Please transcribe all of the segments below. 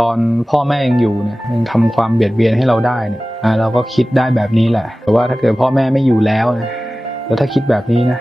ตอนพ่อแม่ยังอยู่เนี่ยยังทำความเบียดเบียนให้เราได้เนี่ยอ่าเราก็คิดได้แบบนี้แหละ แต่ว่าถ้าเกิดพ่อแม่ไม่อยู่แล้วนะแล้วถ้าคิดแบบนี้นะ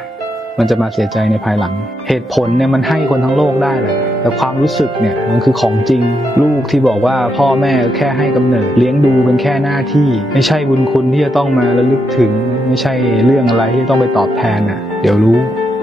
มันจะมาเสียใจในภายหลัง เหตุผลเนี่ยมันให้คนทั้งโลกได้แหละแต่ความรู้สึกเนี่ยมันคือของจริง ลูกที่บอกว่าพ่อแม่แค่ให้กำเนิด เลี้ยงดูเป็นแค่หน้าที่ ไม่ใช่บุญคุณที่จะต้องมาระลึกถึง ไม่ใช่เรื่องอะไรที่ต้องไปตอบแทนอะ เดี๋ยวรู้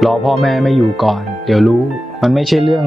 รอพ่อแม่ไม่อยู่ก่อน เดี๋ยวรู้ มันไม่ใช่เรื่อง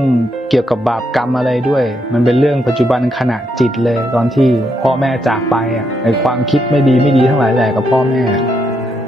เกี่ยวกับบาปกรรมอะไรด้วย มันเป็นเรื่องปัจจุบันขณะจิตเลย ตอนที่พ่อแม่จากไปอะในความคิดไม่ดีไม่ดีทั้งหลายแหละกับพ่อแม่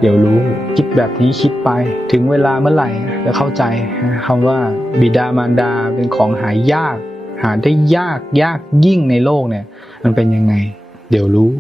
เดี๋ยวรู้คิดแบบนี้คิดไป ถึงเวลาเมื่อไหร่จะเข้าใจคำว่าบิดามารดาเป็นของหายาก หาได้ยากยากยิ่งในโลกเนี่ย มันเป็นยังไง เดี๋ยวรู้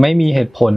ไม่มีเหตุผล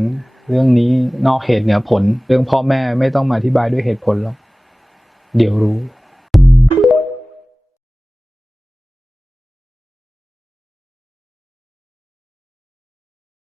เรื่องนี้นอกเหตุเหนือผล เรื่องพ่อแม่ไม่ต้องมาอธิบายด้วยเหตุผลหรอกเดี๋ยวรู้